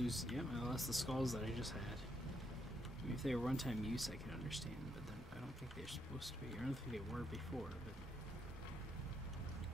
lose. Yeah, I lost the skulls that I just had. I mean, if they were one-time use, I could understand, but then I don't think they're supposed to be. I don't think they were before, but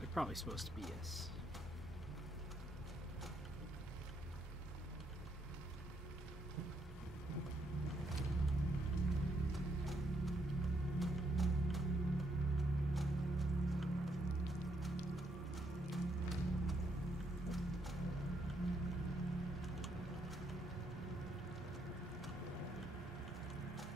they're probably supposed to be. Yes.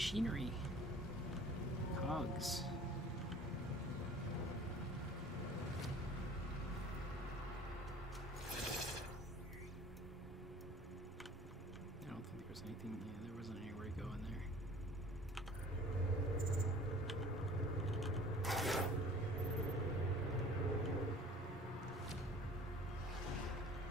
Machinery. Cogs. I don't think there was anything, yeah,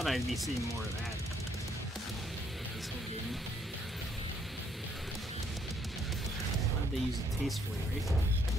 Thought I'd be seeing more of that this whole game. Glad they use it tastefully, right?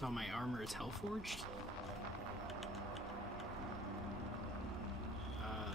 So my armor is Hellforged? Uh,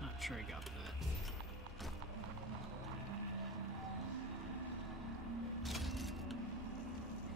not sure I got that.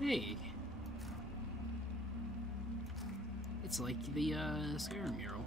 Hey! It's like the uh, Skyrim mural.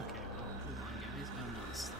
Okay, well, hold on, guys. Oh, no, this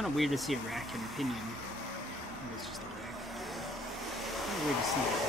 Kind of weird to see a rack and pinion. Maybe it's just a rack. Kind of weird to see that.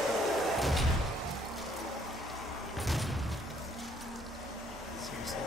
Seriously.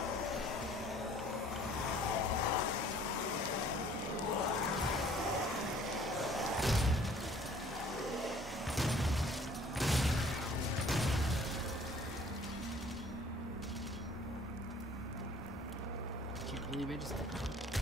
Can't believe I just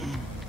that.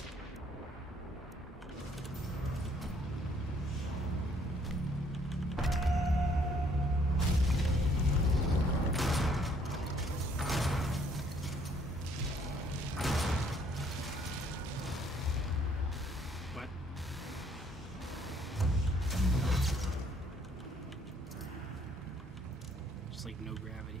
Just like no gravity.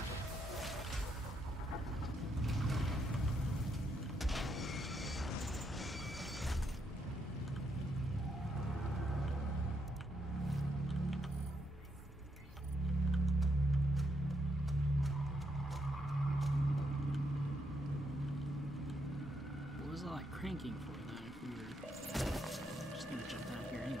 Cranking for then if we were just gonna jump down here anyway?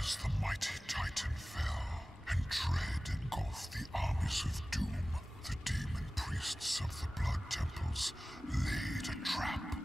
As the mighty Titan fell, and dread engulfed the armies of doom, the demon priests of the Blood Temples laid a trap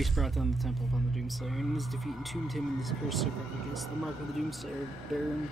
Priest brought down the temple upon the Doomslayer, and his defeat entombed him in this cursed sarcophagus. The mark of the Doomslayer bearing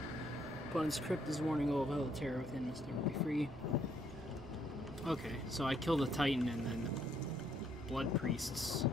upon his crypt is warning all of hell, the terror within must never be free. Okay, so I killed a Titan, and then the Blood Priests,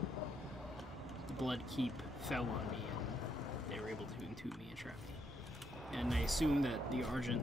the Blood Keep, fell on me, and they were able to entomb me and trap me. And I assume that the Argent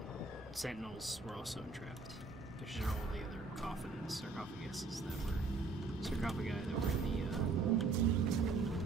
Sentinels were also entrapped, are all the other coffins, sarcophaguses that were sarcophagi that were in the. Uh,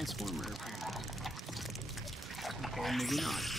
Transformer, apparently. Maybe not.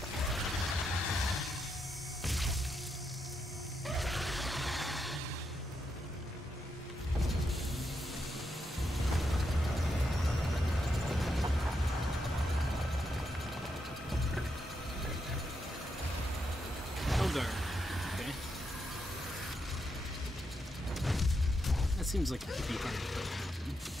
Seems like it could be hard to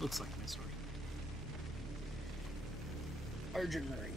Looks like my sword. Marines.